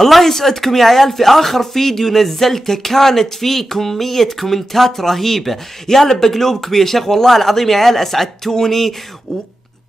الله يسعدكم يا عيال. في آخر فيديو نزلته كانت فيه كمية كومنتات رهيبة. يا لب قلوبكم يا شيخ والله العظيم يا عيال أسعدتوني. و...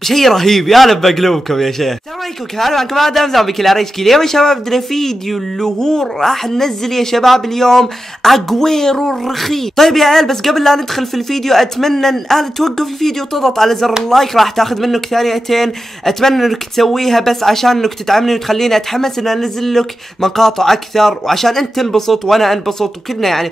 شيء رهيب يا لب قلوبكم يا شيخ. السلام عليكم كيف معكم آدم زامبي كل ريشكي اليوم يا شباب عندنا فيديو اللي هو راح ننزل يا شباب اليوم أجويرو الرخيص. طيب يا عيال بس قبل لا ندخل في الفيديو أتمنى ان توقف الفيديو وتضغط على زر ال like راح تاخذ منك ثانيتين. أتمنى إنك تسويها بس عشان إنك تدعمني وتخليني أتحمس ان أنزل لك مقاطع أكثر وعشان أنت تنبسط وأنا أنبسط وكلنا يعني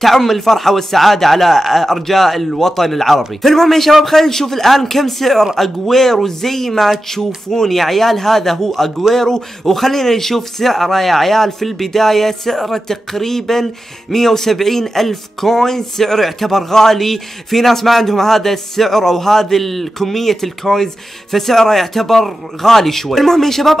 تعم الفرحة والسعادة على أرجاء الوطن العربي. فالمهم يا شباب خلينا نشوف الآن كم سعر أجويرو اجويرو زي ما تشوفون. يا عيال هذا هو اجويرو وخلينا نشوف سعره يا عيال. في البداية سعره تقريبا 170 ألف coin. سعره يعتبر غالي. في ناس ما عندهم هذا السعر أو هذه الكمية ال coins فسعره يعتبر غالي شوي. المهم يا شباب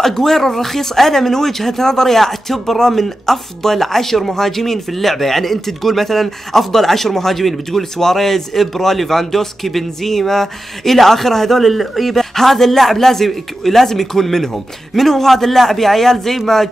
اجويرو الرخيص. أنا من وجهة نظري أعتبره من أفضل عشر مهاجمين في اللعبة. يعني أنت تقول مثلا أفضل عشر مهاجمين بتقول سواريز إبرا ليفاندوسكي بنزيما إلى آخره. هذول اللعيبة هذا اللاعب لازم لازم يكون منهم. من هو هذا اللاعب يا عيال زي ما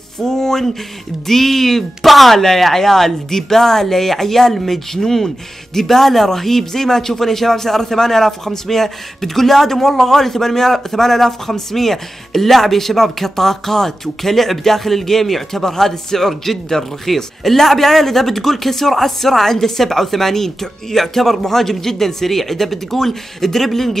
تشوفون ديبالا يا عيال ديبالا يا عيال مجنون ديبالا رهيب. زي ما تشوفون يا شباب سعره 8500 بتقول لي آدم والله غالي 800 8500 اللاعب يا شباب كطاقات وكلعب داخل ال game يعتبر هذا السعر جدا رخيص. اللاعب يا عيال إذا بتقول كسرعه السرعة عنده 87 يعتبر مهاجم جدا سريع. إذا بتقول dribbling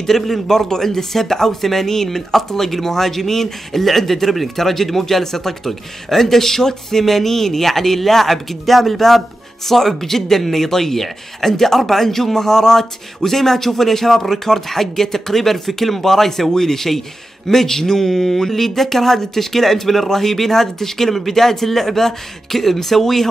dribbling برضو عنده 87 من أطلق المهاجمين اللي عنده dribbling. ترى جد مو بجالس يطقطق. عنده ال shoot 80 يعني اللاعب قدام الباب صعب جدا إنه يضيع. عنده أربع نجوم مهارات وزي ما تشوفون يا شباب ال record حقه تقريبا في كل مباراة يسوي لي شيء. مجنون. اللي يتذكر هذه التشكيلة أنت من الرهيبين هذه التشكيلة من بداية اللعبة مسويها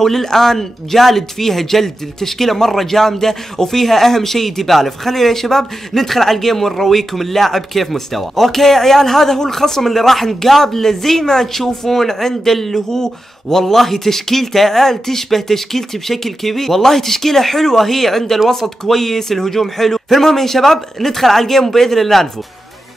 وللآن جالد فيها جلد. التشكيلة مرة جامدة وفيها أهم شيء ديبالا فخلينا يا شباب ندخل على ال game ونرويكم اللاعب كيف مستواه. okay يا عيال هذا هو الخصم اللي راح نقابله. زي ما تشوفون عنده اللي هو والله تشكيلته يا عيال تشبه تشكيلتي بشكل كبير والله تشكيلة حلوة هي عنده الوسط كويس الهجوم حلو. فالمهم يا شباب ندخل على ال game وباذن الله نفوز.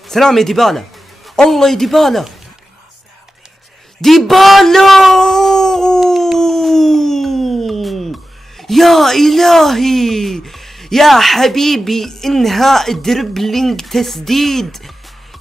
سلام يا ديبالا. الله يا ديبالا. ديبالا! يا إلهي! يا حبيبي انهاء dribbling تسديد.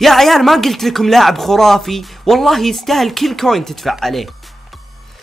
يا عيال ما قلت لكم لاعب خرافي. والله يستاهل كل coin تدفع عليه.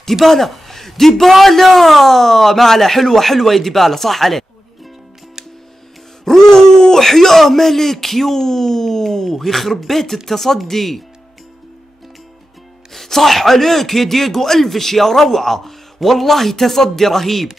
ديبالا ديبالا! ما على حلوة حلوة يا ديبالا صح عليه روح يا ملك يوه يخرب بيت التصدي. صح عليك يا دييغو ألفش يا روعة. والله تصدي رهيب.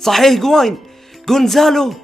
صحيح جوين جونزالو.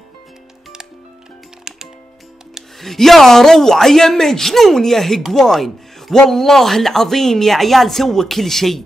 يا روعة يا مجنون يا هيجواين والله العظيم يا عيال سوى كل شيء.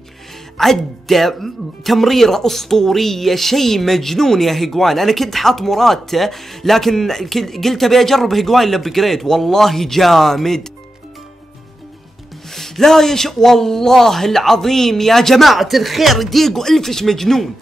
عدى تمريرة أسطورية شيء مجنون يا هيجواين أنا كنت حاط مراته لكن قلت أبي أجرب هيجواين ال upgrade والله جامد. لا يا شو والله العظيم يا جماعة الخير ديجو ألفش مجنون.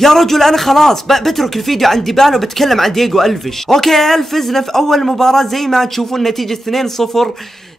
يا رجل أنا خلاص بترك الفيديو عن ديبالا وبتكلم عن دييغو الفيش okay فزنا في أول مباراة زي ما تشوفون نتيجة 2-0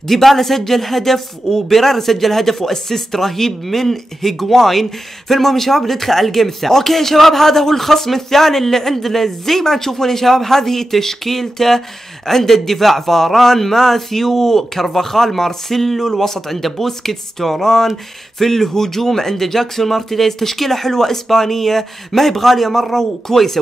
ديبالا سجل هدف وبيريرا سجل هدف و assist رهيب من هيجواين. فالمهم يا شباب ندخل على ال game الثاني. okay يا شباب هذا هو الخصم الثاني اللي عندنا. زي ما تشوفون يا شباب هذه تشكيلته. عند الدفاع فاران ماثيو كارفاخال مارسيلو الوسط عنده بوسكيتس توران. في الهجوم عنده جاكسون مارتينيز تشكيلة حلوة إسبانية ما هي بغالية مرة وكويسة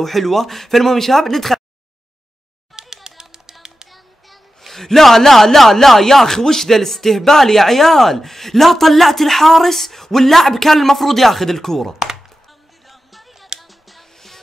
وحلوة. فالمهم يا شباب ندخل لا لا لا لا يا أخي وش ذا الاستهبال يا عيال؟ لا طلعت الحارس واللاعب كان المفروض ياخذ الكورة.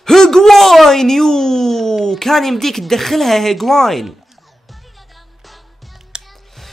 هيجواين يو كان يمديك تدخلها هيجواين.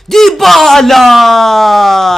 ديبالا!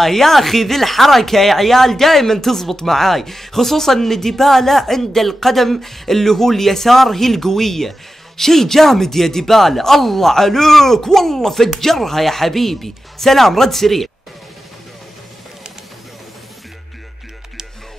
يا أخي ذي الحركة يا عيال دائما تزبط معاي خصوصا إن ديبالا عنده القدم اللي هو اليسار هي القوية. شيء جامد يا ديبالا الله عليك. والله فجرها يا حبيبي. سلام رد سريع.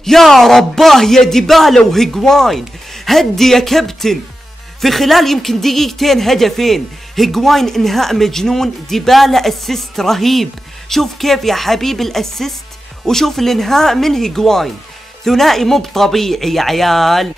يا رباه يا ديبالا وهيجواين هدي يا كابتن. في خلال يمكن دقيقتين هدفين. هيجواين إنهاء مجنون. ديبالا assist رهيب. شوف كيف يا حبيبي ال assist. وشوف الإنهاء من هيجواين ثنائي مو طبيعي يا عيال.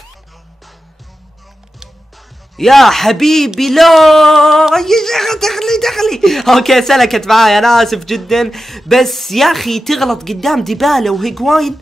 يا حبيبي لا. يا شيخ دخلي دخلي. okay سلكت معاي أنا آسف جدا. بس يا أخي تغلط قدام ديبالا وهيجواين.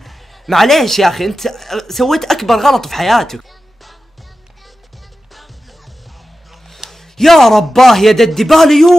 معليش يا أخي أنت سويت أكبر غلط في حياتك. يا رباه يا دد ديبالا يو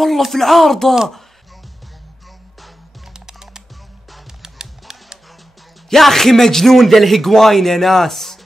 والله في العارضة. يا أخي مجنون ذا الهيجواين يا ناس.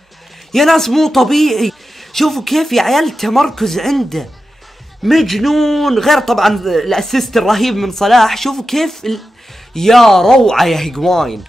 يا ناس مو طبيعي. شوفوا كيف يا عيال التمركز عنده مجنون غير طبعا ال assist الرهيب من صلاح. شوفوا كيف ال... يا روعة يا هيجواين.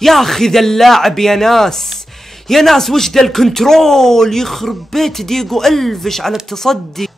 يا أخي ذا اللاعب يا ناس يا ناس وش ذا ال control؟ يخرب بيت دييغو ألفيس على التصدي.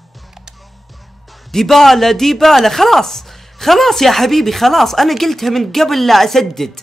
ديبالا ديبالا خلاص خلاص يا حبيبي خلاص. أنا قلتها من قبل لا أسدد.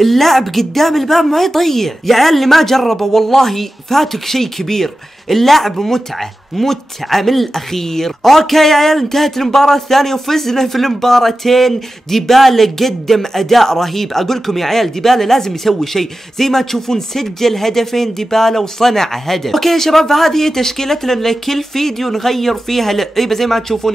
اللاعب قدام الباب ما يضيع. يا عيال اللي ما جربه والله فاتك شيء كبير. اللاعب متعة. متعة من الأخير. okay يا عيال انتهت المباراة الثانية وفزنا في المباراتين. ديبالا قدم أداء رهيب. أقولكم يا عيال ديبالا لازم يسوي شيء. زي ما تشوفون سجل هدفين ديبالا وصنع هدف. okay يا شباب فهذه هي تشكيلتنا. لكل فيديو نغير فيها لعيبة. زي ما تشوفون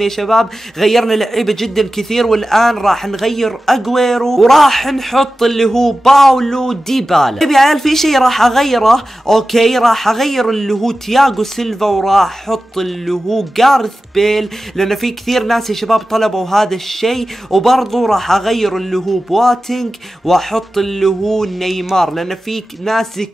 يا شباب غيرنا لعيبة جدا كثير. والآن راح نغير أجويرو وراح نحط اللي هو باولو ديبالا. طيب يا عيال في شيء راح أغيره؟ okay راح أغير اللي هو تياغو سيلفا وراح أحط اللي هو جارث بيل لأن في كثير ناس يا شباب طلبوا هذا الشيء وبرضه راح أغير اللي هو بواتينج وأحط اللي هو نيمار لأن في ناس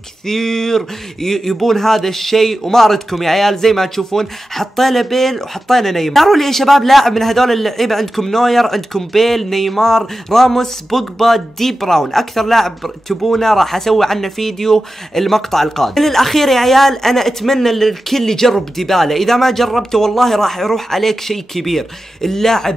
كثير يبون هذا الشيء وما ردكم يا عيال زي ما تشوفون حطينا بيل وحطينا نيمار قالوا لي يا شباب لاعب من هذول اللعيبة عندكم نوير عندكم بيل نيمار راموس بوجبا دي بروين أكثر لاعب تبونه راح أسوي عنه فيديو المقطع القادم. الأخير يا عيال أنا أتمنى الكل يجرب ديبالا إذا ما جربته والله راح يروح عليك شيء كبير اللاعب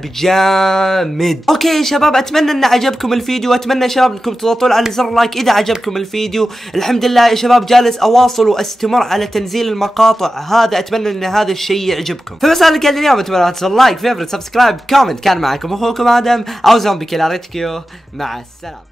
جامد. okay يا شباب أتمنى إن عجبكم الفيديو أتمنى يا شباب إنكم تضغطون على زر like إذا عجبكم الفيديو. الحمد لله يا شباب جالس أواصل وأستمر على تنزيل المقاطع هذا أتمنى إن هذا الشيء يعجبكم. أنا كان اليوم أتمنى تسوي like favorite subscribe comment كان معكم أخوكم آدم أو زومبي كلاريتكيو مع السلامة.